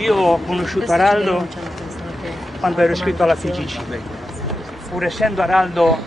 Io ho conosciuto Araldo quando ero iscritto alla FIGC, pur essendo Araldo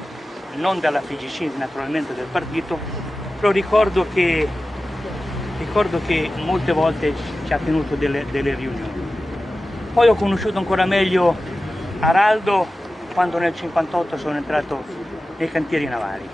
non della FIGC, naturalmente del partito, però ricordo che, ricordo che molte volte ci ha tenuto delle, delle riunioni. Poi ho conosciuto ancora meglio Araldo quando nel 58 sono entrato nei cantieri navali.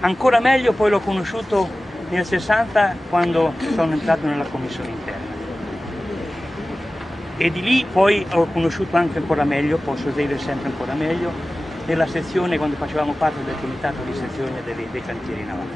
Ancora meglio poi l'ho conosciuto nel 60 quando sono entrato nella commissione interna. E di lì poi ho conosciuto anche ancora meglio, posso dire sempre ancora meglio, nella sezione quando facevamo parte del comitato di sezione dei, dei cantieri navali.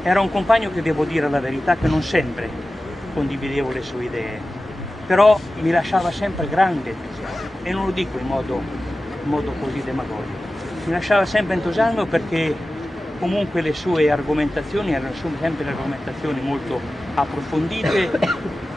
Era un compagno che devo dire la verità che non sempre condividevo le sue idee, però mi lasciava sempre grande entusiasmo e non lo dico in modo, in modo così demagogico, mi lasciava sempre entusiasmo perché comunque le sue argomentazioni erano sempre argomentazioni molto approfondite,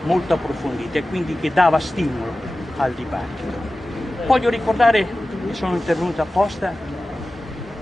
molto approfondite e quindi che dava stimolo al dibattito. Voglio ricordare che sono intervenuto apposta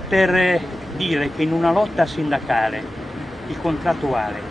per dire che in una lotta sindacale, il contrattuale,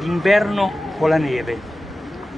l'inverno con la neve,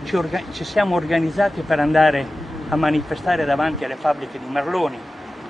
ci, ci siamo organizzati per andare a manifestare davanti alle fabbriche di Merloni.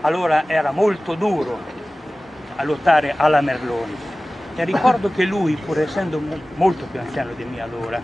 Allora era molto duro a lottare alla Merloni. E ricordo che lui, pur essendo molto più anziano di me allora,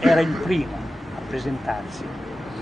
era il primo a presentarsi.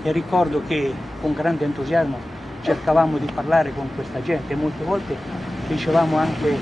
E ricordo che con grande entusiasmo cercavamo di parlare con questa gente e molte volte ricevavamo anche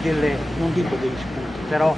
delle, non dico degli spunti, però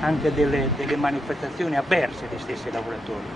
anche delle, delle manifestazioni avverse dei stessi lavoratori,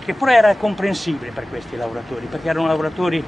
che pure era comprensibile per questi lavoratori, perché erano lavoratori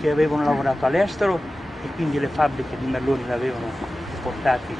che avevano lavorato all'estero e quindi le fabbriche di Merloni l'avevano portati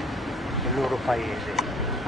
nel loro paese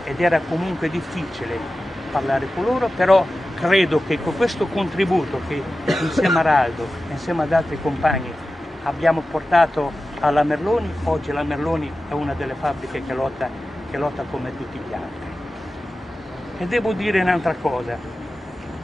ed era comunque difficile parlare con loro, però credo che con questo contributo che insieme a Raldo e insieme ad altri compagni abbiamo portato alla Merloni, oggi la Merloni è una delle fabbriche che lotta, che lotta come tutti gli altri. E devo dire un'altra cosa,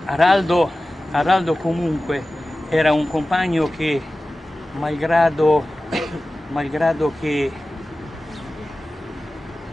Araldo, Araldo comunque era un compagno che malgrado malgrado che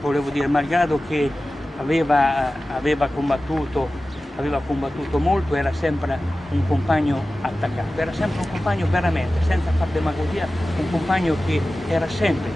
volevo dire malgrado che aveva, aveva, combattuto, aveva combattuto molto era sempre un compagno attaccato era sempre un compagno veramente senza far demagogia un compagno che era sempre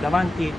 davanti,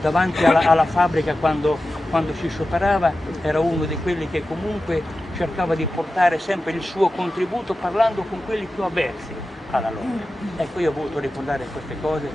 davanti alla, alla, fabbrica quando, quando si scioperava era uno di quelli che comunque cercava di portare sempre il suo contributo parlando con quelli più avversi alla lotta. Ecco, io ho voluto ricordare queste cose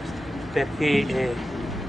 perché, eh,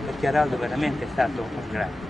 perché Araldo veramente è stato un grande.